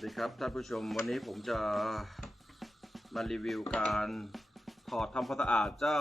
สวัสดีครับท่านผู้ชมวันนี้ผมจะมารีวิวการถอดทำความสะอาดเจ้า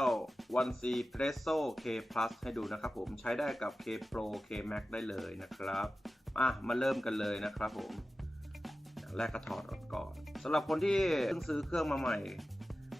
1C Presso K Plus ให้ดูนะครับผมใช้ได้กับ K Pro K Max ได้เลยนะครับอะมาเริ่มกันเลยนะครับผมอย่างแรกก็ถอดออกก่อนสำหรับคนที่เพิ่งซื้อเครื่องมาใหม่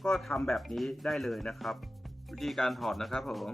ก็ทำแบบนี้ได้เลยนะครับ วิธีการถอดนะครับผม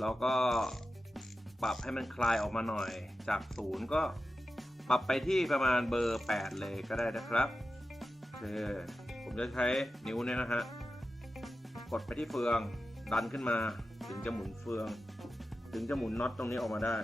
แล้วก็ปรับให้มันคลายออกมาหน่อยจากศูนย์ก็ ปรับไปที่ประมาณเบอร์ 8 เลยก็ได้นะครับโอเคผมจะใช้นิ้วเนี่ยนะฮะ กดไปที่เฟืองดันขึ้นมา ถึงจะหมุนเฟือง ถึงจะหมุนน็อตตรงนี้ออกมาได้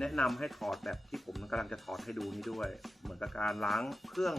แนะนำให้ถอดแบบที่ผมกำลังจะถอดให้ดูนี้ด้วย เหมือนกับการล้างเครื่อง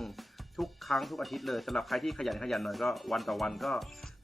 ทุกครั้งทุกอาทิตย์เลยสำหรับใครที่ขยันขยันหน่อยก็วันต่อวันก็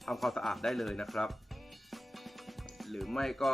ทำความสะอาดได้เลยนะครับหรือไม่ก็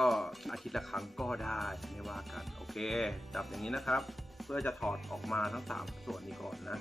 อาทิตย์ละครั้งก็ได้ไม่ว่ากัน โอเค จับอย่างนี้นะครับ เพื่อจะถอดออกมาทั้ง 3 ส่วนนี้ก่อนนะ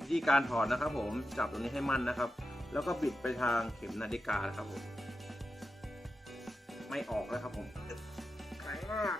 วิธีการถอดนะครับ ผมจับตรงนี้ให้มั่นนะครับ แล้วก็บิดไปทางเข็มนาฬิกานะครับผมไม่ออกแล้วครับผมแข็งมาก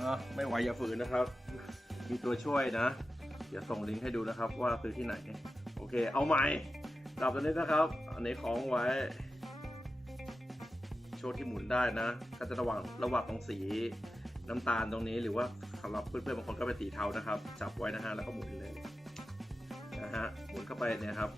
อะไม่ไหวอย่าฝืนนะครับ มีตัวช่วยนะเดี๋ยวส่งลิงก์ให้ดูนะครับ ว่าซื้อที่ไหน โอเค เอาใหม่จับตัวนี้นะครับ อันนี้ของไว้ โชว์ที่หมุนได้นะ ก็จะระหว่างระหว่างตรงสี น้ำตาลตรงนี้หรือว่าสำหรับเพื่อนๆบางคนก็เป็นสีเทานะครับ จับไว้นะฮะแล้วก็หมุนเลยนะฮะหมุนเข้าไปเนี่ยครับ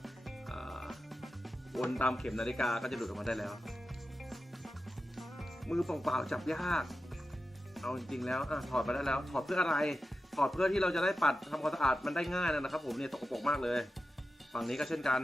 วนตามเข็มนาฬิกาก็จะหลุดออกมาได้แล้ว มือเปล่าๆจับยาก เอาจริงๆแล้วอถอดมาได้แล้ว ถอดเพื่ออะไร ถอดเพื่อที่เราจะได้ปัดทำความสะอาดมันได้ง่ายนะครับ ผมเนี่ยตกปรกมากเลย ฝั่งนี้ก็เช่นกัน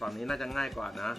ฝั่งนี้น่าจะง่ายกว่านะ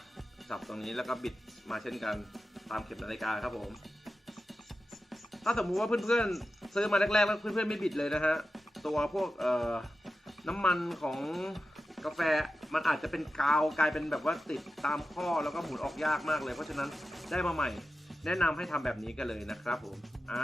จับตรงนี้แล้วก็บิดมาเช่นกัน ตามเข็มนาฬิกาครับผม ถ้าสมมุติว่าเพื่อนๆซื้อมาแรกๆแล้วเพื่อนๆไม่บิดเลยนะฮะ ตัวพวกเอ่อน้ำมันของกาแฟมันอาจจะเป็นกาวกลายเป็นแบบว่าติดตามข้อแล้วก็หมุนออกยากมากเลย เพราะฉะนั้นได้มาใหม่ แนะนำให้ทำแบบนี้กันเลยนะครับผม อ่า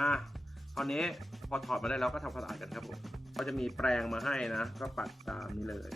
คราวนี้พอถอดมาได้แล้วก็ทำความสะอาดกันครับผมก็จะมีแปรงมาให้นะ ก็ปัดตามนี้เลย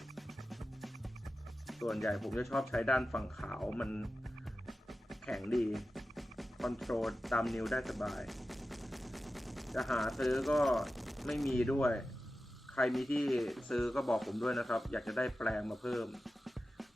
ส่วนใหญ่ผมจะชอบใช้ด้านฝั่งขาวมันแข็งดี คอนโทรลตามนิ้วได้สบาย จะหาซื้อก็ไม่มีด้วย ใครมีที่ซื้อก็บอกผมด้วยนะครับ อยากจะได้แปลงมาเพิ่ม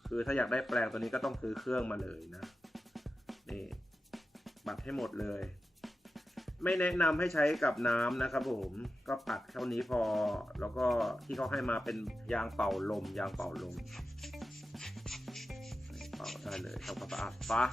คือถ้าอยากได้แปลงตัวนี้ก็ต้องซื้อเครื่องมาเลยนะนี่ปัดให้หมดเลย ไม่แนะนำให้ใช้กับน้ำนะครับผมก็ปัดเท่านี้พอ แล้วก็ที่เขาให้มาเป็นยางเป่าลม ยางเป่าลมเป่าได้เลยทำความสะอาดซะ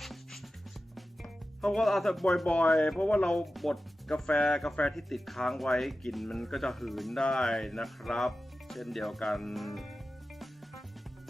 ทำความสะอาดบ่อยๆ เพราะว่าเราบดกาแฟกาแฟที่ติดค้างไว้กลิ่นมันก็จะหืนได้นะครับ เช่นเดียวกัน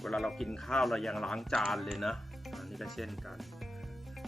เวลาเรากินข้าวเรายังล้างจานเลยนะ อันนี้ก็เช่นกัน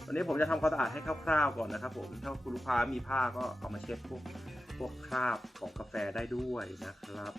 วันนี้ผมจะทำความสะอาดให้คร่าวๆก่อนนะครับผม ถ้าคุณลูกค้ามีผ้าก็เอามาเช็ดพวกพวกคราบของกาแฟได้ด้วยนะครับ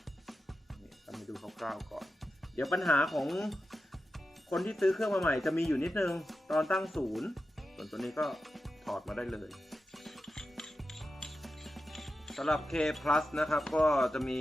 นี่ทำให้ดูคร่าวๆก่อน เดี๋ยวปัญหาของคนที่ซื้อเครื่องมาใหม่จะมีอยู่นิดนึงตอนตั้งศูนย์ ส่วนตัวนี้ก็ถอดมาได้เลยสำหรับ K Plus นะครับ ก็จะมี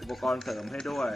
อุปกรณ์เสริมให้ด้วย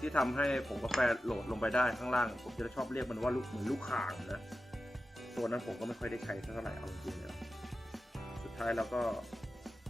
ที่ทำให้ผงกาแฟโหลดลงไปได้ข้างล่าง ผมจะชอบเรียกมันว่าลูกเหมือนลูกข่างนะ ตัวนั้นผมก็ไม่ค่อยได้ใช้เท่าไหร่เอาจริงๆแล้วสุดท้ายเราก็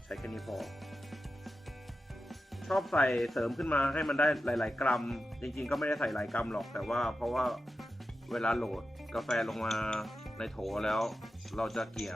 ใช้แค่นี้พอ ชอบใส่เสริมขึ้นมาให้มันได้หลาย ๆ กรัม จริง ๆ ก็ไม่ได้ใส่หลายกรัมหรอกแต่ว่าเพราะว่าเวลาโหลด กาแฟลงมาในโถแล้ว เราจะเกี่ย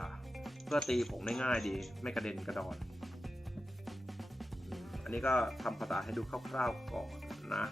เพื่อตีผงได้ง่ายดี ไม่กระเด็นกระดอน อันนี้ก็ทำภาษาให้ดูคร่าวๆก่อนนะ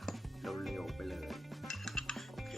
เร็วๆไปเลย โอเค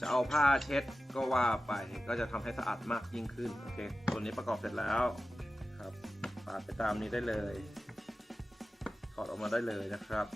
จะเอาผ้าเช็ดก็ว่าไปก็จะทำให้สะอาดมากยิ่งขึ้น โอเคตัวนี้ประกอบเสร็จแล้วครับปาดไปตามนี้ได้เลย ถอดออกมาได้เลยนะครับ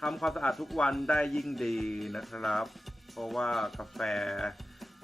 ทำความสะอาดทุกวันได้ยิ่งดีนะครับ เพราะว่ากาแฟ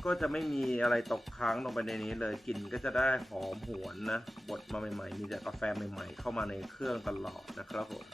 ก็จะไม่มีอะไรตกค้างลงไปในนี้เลยกลิ่นก็จะได้หอมหวนนะบดมาใหม่ๆ มีแต่กาแฟใหม่ๆ เข้ามาในเครื่องตลอดนะครับผม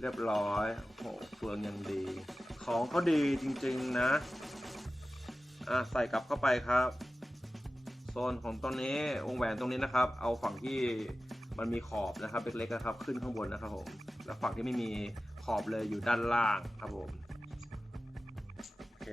เรียบร้อยโอ้โหเฟืองยังดี ของเขาดีจริงๆนะอะใส่กลับเข้าไปครับ โซนของตรงนี้วงแหวนตรงนี้นะครับ เอาฝั่งที่มันมีขอบนะครับเล็กๆนะครับ ขึ้นข้างบนนะครับผม แล้วฝั่งที่ไม่มีขอบเลยอยู่ด้านล่างครับผมโอเค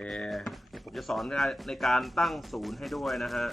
เรียบผมจะสอนในการตั้งศูนย์ให้ด้วยนะฮะ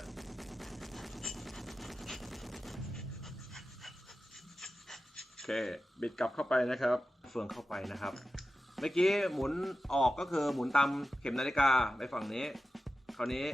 โอเคบิดกลับเข้าไปนะครับ เฟืองเข้าไปนะครับ เมื่อกี้หมุนออกก็คือหมุนตามเข็มนาฬิกาไปฝั่งนี้ คราวนี้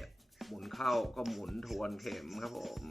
หมุนเข้าก็หมุนทวนเข็มครับผม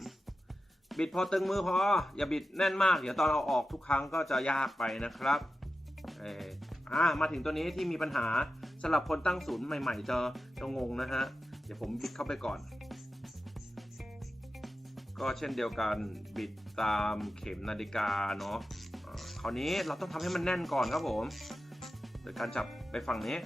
บิดพอตึงมือพอ อย่าบิดแน่นมาก เดี๋ยวตอนเอาออกทุกครั้งก็จะยากไปนะครับเอออ่ามาถึงตัวนี้ที่มีปัญหาสำหรับคนตั้งศูนย์ใหม่ ๆ จะจะงงนะฮะ เดี๋ยวผมบิดเข้าไปก่อน ก็เช่นเดียวกันบิดตามเข็มนาฬิกาเนาะคราวนี้เราต้องทำให้มันแน่นก่อนครับผมโดยการจับไปฝั่งนี้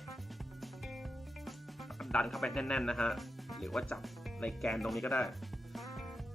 ดันเข้าไปแน่นๆนะฮะ หรือว่าจับในแกนตรงนี้ก็ได้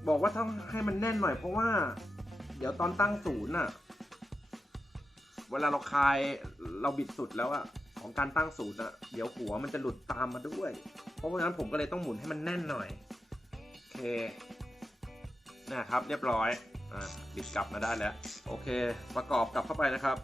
บอกว่าต้องให้มันแน่นหน่อยเพราะว่า เดี๋ยวตอนตั้งศูนย์น่ะเวลาเราคลายเราบิดสุดแล้วอะของการตั้งศูนย์อะเดี๋ยวหัวมันจะหลุดตามมาด้วย เพราะฉะนั้นผมก็เลยต้องหมุนให้มันแน่นหน่อยโอเคนะครับเรียบร้อยอ่าบิดกลับมาได้แล้ว โอเค ประกอบกลับเข้าไปนะครับ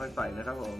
ค่อยๆใส่นะครับผม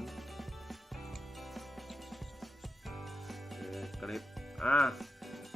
เกริปอ่า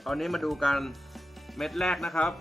ตอนนี้มาดูกันเม็ดแรกนะครับ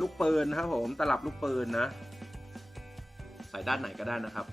ลูกปืนนะครับผมตลับลูกปืนนะ ใส่ด้านไหนก็ได้นะครับ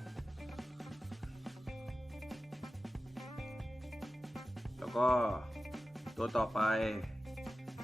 แล้วก็ตัวต่อไป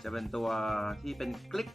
จะเป็นตัวที่เป็นคลิก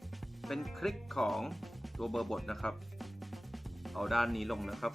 เป็นคลิกของตัวเบอร์บทนะครับ เอาด้านนี้ลงนะครับ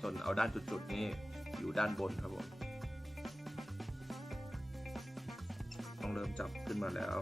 ส่วนเอาด้านจุดๆนี้อยู่ด้านบนครับผม เริ่มจับขึ้นมาแล้ว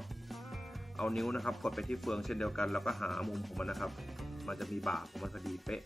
เอานิ้วนะครับ กดไปที่เฟืองเช่นเดียวกัน แล้วก็หามุมของมันนะครับ มันจะมีบาของมันพอดีเป๊ะ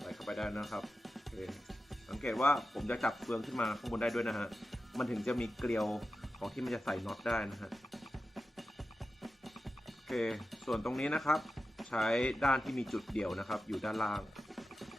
ใส่เข้าไปได้นะครับสังเกตว่าผมจะจับเฟืองขึ้นมาข้างบนได้ด้วยนะฮะ มันถึงจะมีเกลียวของที่มันจะใส่น็อตได้นะฮะ โอเค ส่วนตรงนี้นะครับ ใช้ด้านที่มีจุดเดี่ยวนะครับ อยู่ด้านล่าง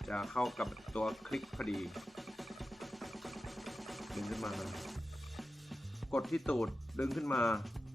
จะเข้ากับตัวคลิกพอดี ดึงขึ้นมา กดที่ตูดดึงขึ้นมา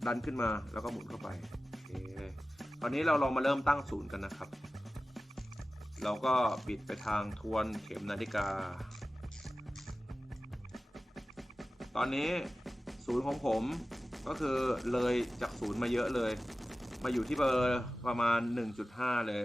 ดันขึ้นมาแล้วก็หมุนเข้าไปโอเคตอนนี้เราลองมาเริ่มตั้งศูนย์กันนะครับ เราก็บิดไปทางทวนเข็มนาฬิกา ตอนนี้ศูนย์ของผมก็คือเลยจากศูนย์มาเยอะเลย มาอยู่ที่เบอร์ประมาณ 1.5 เลย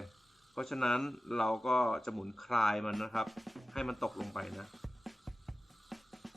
เพราะฉะนั้นเราก็จะหมุนคลายมันนะครับ ให้มันตกลงไปนะ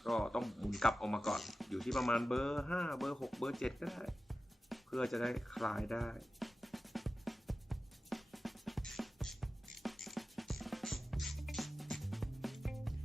ก็ต้องหมุนกลับออกมาก่อน อยู่ที่ประมาณเบอร์ 5 เบอร์ 6 เบอร์ 7 ก็ได้ เพื่อจะได้คลายได้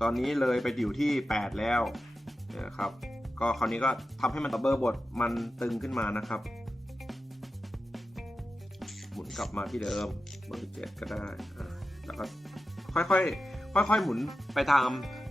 ตอนนี้เลยไปอยู่ที่ 8 แล้วนะครับ ก็คราวนี้ก็ทำให้มันตัวเบอร์บทมันตึงขึ้นมานะครับ หมุนกลับมาที่เดิมเบอร์เจ็ดก็ได้แล้วก็ค่อยๆค่อยๆหมุนไปตาม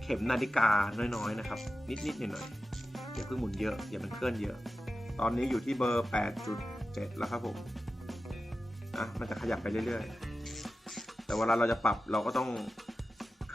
ข็มนาฬิกาน้อยๆนะครับ นิดๆหน่อยๆอย่าเพิ่งหมุนเยอะอย่ามันเคลื่อนเยอะ ตอนนี้อยู่ที่เบอร์ 8.7 แล้วครับผมอะมันจะขยับไปเรื่อยๆ แต่เวลาเราจะปรับเราก็ต้อง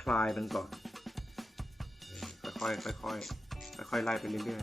คลายมันก่อน ค่อยๆค่อยๆค่อยๆไล่ไปเรื่อย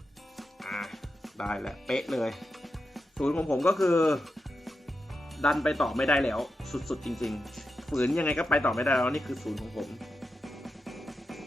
ๆอะได้แล้วเป๊ะเลยศูนย์ของผมก็คือ ดันไปต่อไม่ได้แล้ว สุดๆจริง ๆ ฝืนยังไงก็ไปต่อไม่ได้แล้วนี่คือศูนย์ของผม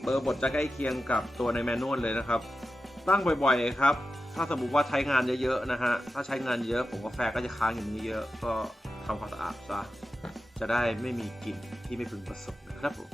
เบอร์บทจะใกล้เคียงกับตัวในแมนนวลเลยนะครับ ตั้งบ่อยๆครับ ถ้าสมมติว่าใช้งานเยอะๆนะฮะ ถ้าใช้งานเยอะผมกาแฟก็จะค้างอย่างนี้เยอะ ก็ทำความสะอาดซะ จะได้ไม่มีกลิ่นที่ไม่พึงประสงค์นะครับผม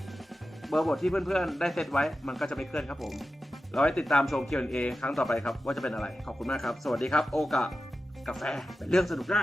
เบอร์บทที่เพื่อนๆได้เซตไว้มันก็จะไม่เคลื่อนครับผมเราให้ติดตามชม Q&A ครั้งต่อไปครับว่าจะเป็นอะไร ขอบคุณมากครับ สวัสดีครับ โอกะกาแฟเป็นเรื่องสนุกได้